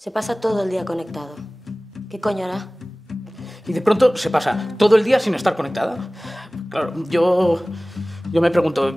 Se pasa todo el día conectado. ¿Qué coño hará? Y de pronto se pasa todo el día sin estar conectada. Claro, yo, yo me pregunto,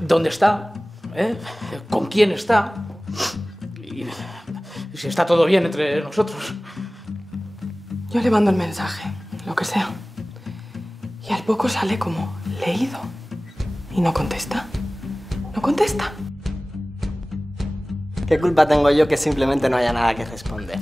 ¿dónde está? ¿Eh? ¿Con quién está? Y, y si está todo bien entre nosotros. Yo le mando el mensaje, lo que sea. Y al poco sale como leído. Y no contesta. No contesta. ¿Qué culpa tengo yo que simplemente no haya nada que responder?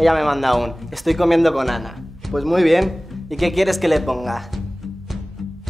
Ella me manda un, estoy comiendo con Ana. Pues muy bien. ¿Y qué quieres que le ponga?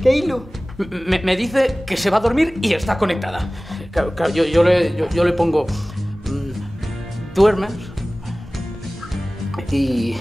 ¿Qué ilu? Me, me dice que se va a dormir y está conectada. Claro, claro, yo, yo le, yo, yo le pongo, mm, ¿duermes? Y,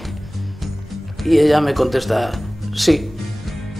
y ella me contesta, sí.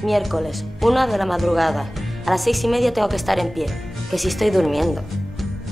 Miércoles, una de la madrugada. A las seis y media tengo que estar en pie. Que si estoy durmiendo.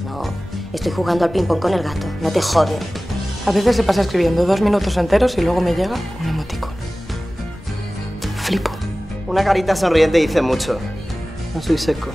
No, estoy jugando al ping-pong con el gato. No te jode. A veces se pasa escribiendo dos minutos enteros y luego me llega un emoticono. Flipo. Una carita sonriente dice mucho. No soy seco,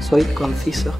soy conciso.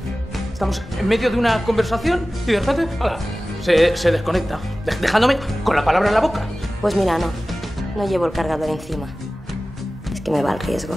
Estamos en medio de una conversación y de repente, ¡hala! Se, se desconecta, de- dejándome con la palabra en la boca. Pues mira, no. No llevo el cargador encima. Es que me va el riesgo.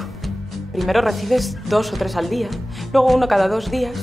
Primero recibes dos o tres al día, luego uno cada dos días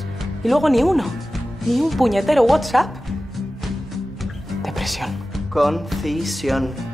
y luego ni uno. Ni un puñetero WhatsApp. Depresión. Concisión.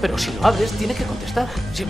Pero si lo abres, tiene que contestar. Si,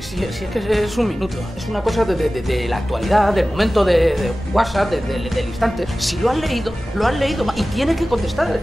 si- es que es un minuto, es una cosa de, de- de- la actualidad, del momento de, WhatsApp, de- de- del instante. Si lo has leído, lo has leído y tiene que contestar.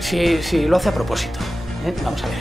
Si lo hace a propósito. ¿eh? Vamos a ver.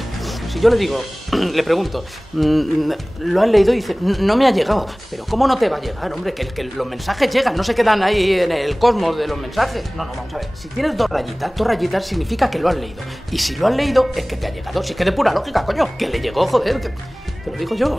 Si yo le digo, le pregunto, mm, ¿lo has leído? Y dice, no me ha llegado. Pero ¿cómo no te va a llegar, hombre? Que, que los mensajes llegan, no se quedan ahí en el cosmos de los mensajes. No, no, vamos a ver. Si tienes dos rayitas, dos rayitas significa que lo has leído. Y si lo has leído, es que te ha llegado. Si es que de pura lógica, coño, que le llegó, joder. que- te lo digo yo.